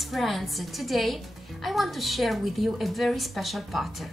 friends, today I want to share with you a very special pattern.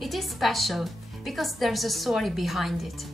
It is special because there's a story behind it.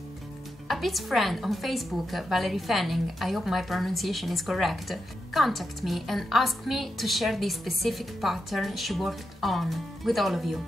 A Beads friend on Facebook, Valerie Fanning, I hope my pronunciation is correct, contacted me and asked me to share this specific pattern she worked on with all of you.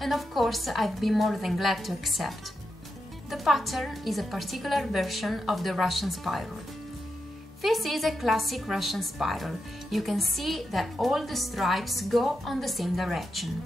And of course, I've been more than glad to accept. The pattern is a particular version of the Russian spiral. This is a classic Russian spiral. You can see that all the stripes go on the same direction.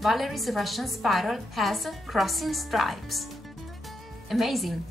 Valerie's Russian spiral has crossing stripes. Amazing!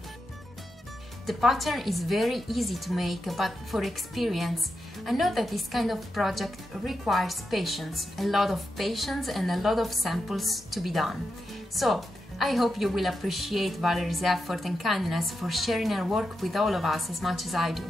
The pattern is very easy to make, but for experience, I know that this kind of project requires patience, a lot of patience and a lot of samples to be done. So, I hope you will appreciate Valerie's effort and kindness for sharing her work with all of us as much as I do.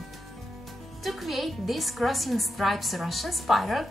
To create this crossing stripes Russian spiral,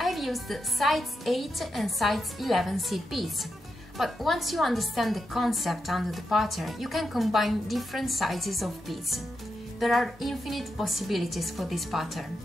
I've used size 8 and size 11 seed beads. But once you understand the concept under the pattern, you can combine different sizes of beads. There are infinite possibilities for this pattern.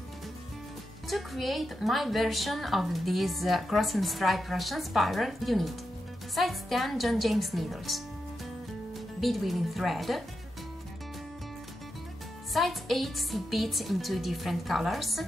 To create my version of this uh, crossing stripe Russian spiral, you need size 10 John James needles, bead weaving thread, size 8 seed beads in two different colors,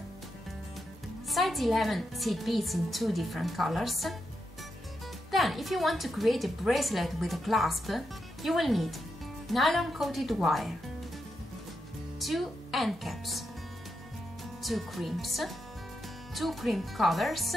size 11 seed beads in two different colors. Then, if you want to create a bracelet with a clasp, you will need nylon coated wire, two end caps, two crimps, two crimp covers,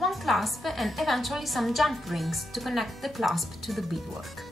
one clasp and eventually some jump rings to connect the clasp to the beadwork.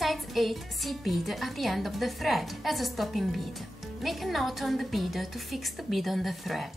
Size 8 seed bead at the end of the thread as a stopping bead. Make a knot on the bead to fix the bead on the thread.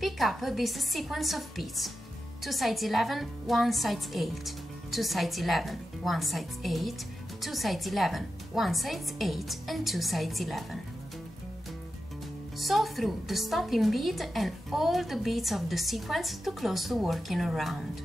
Pick up this sequence of beads. 2 size 11, 1 size 8, 2 size 11, 1 size 8, 2 size 11, 1 size 8 and 2 size 11. Sew through the stopping bead and all the beads of the sequence to close the working around.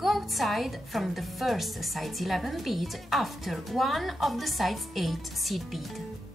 Go outside from the first size 11 bead after one of the size 8 seed bead.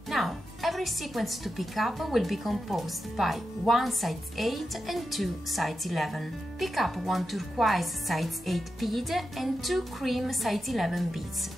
Now, every sequence to pick up will be composed by one size 8 and two size 11. Pick up one turquoise size 8 bead and two cream size 11 beads.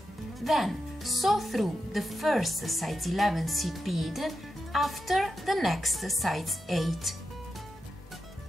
Then, sew through the first size 11 seed bead after the next size 8.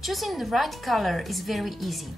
Choosing the right color is very easy.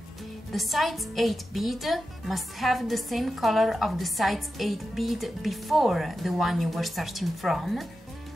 The size 8 bead must have the same color of the size 8 bead before the one you were starting from,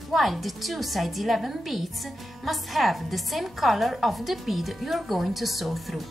while the two size 11 beads must have the same color of the bead you are going to sew through.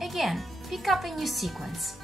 Again, pick up a new sequence.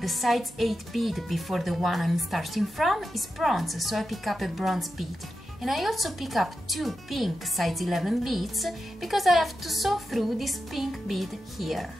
The size 8 bead before the one I'm starting from is bronze, so I pick up a bronze bead. And I also pick up two pink size 11 beads because I have to sew through this pink bead here.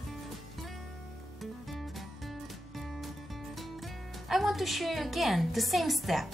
I want to show you again the same step.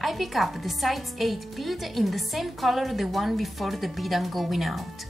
I pick up the size 8 bead in the same color the one before the bead I'm going out.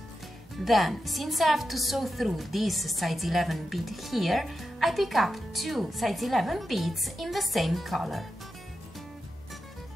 Then, since I have to sew through this size 11 bead here, I pick up two size 11 beads in the same color.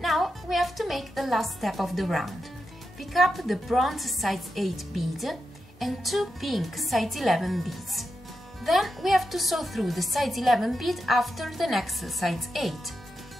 Now we have to make the last step of the round. Pick up the bronze size 8 bead and two pink size 11 beads. Then we have to sew through the size 11 bead after the next size 8.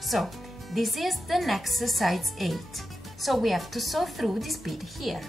So this is the next size 8. So we have to sew through this bead here.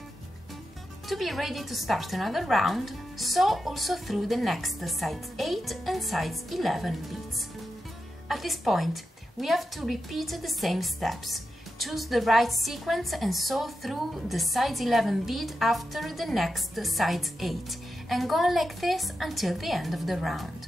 To be ready to start another round, sew also through the next size 8 and size 11 beads. At this point, we have to repeat the same steps. Choose the right sequence and sew through the size 11 bead after the next size 8 and go on like this until the end of the round.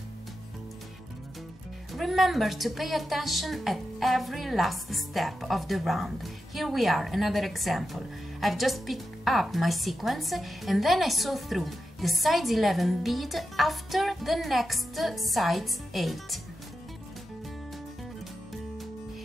Remember to pay attention at every last step of the round. Here we are, another example. I've just picked up my sequence and then I sew through the size 11 bead after the next size 8.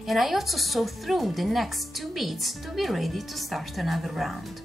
And I also sew through the next two beads to be ready to start another round.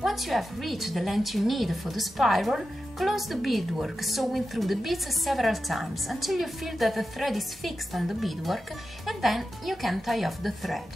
Once you have reached the length you need for the spiral, close the beadwork sewing through the beads several times until you feel that the thread is fixed on the beadwork and then you can tie off the thread.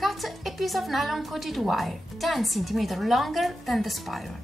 Cut a piece of nylon coated wire 10 cm longer than the spiral.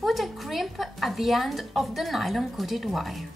Put a crimp at the end of the nylon coated wire.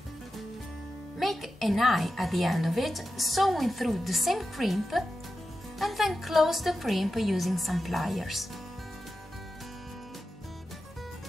Make an eye at the end of it, sewing through the same crimp and then close the crimp using some pliers.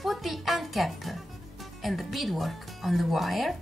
Put the end cap and the beadwork on the wire.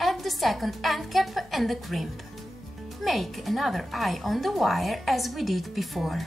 Add the second end cap and the crimp. Make another eye on the wire as we did before.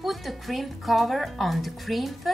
Put the crimp cover on the crimp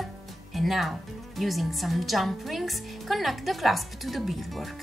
and now, using some jump rings, connect the clasp to the beadwork.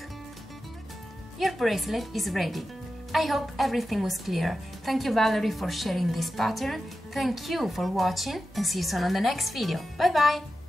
Your bracelet is ready. I hope everything was clear. Thank you Valerie for sharing this pattern. Thank you for watching and see you soon on the next video. Bye bye!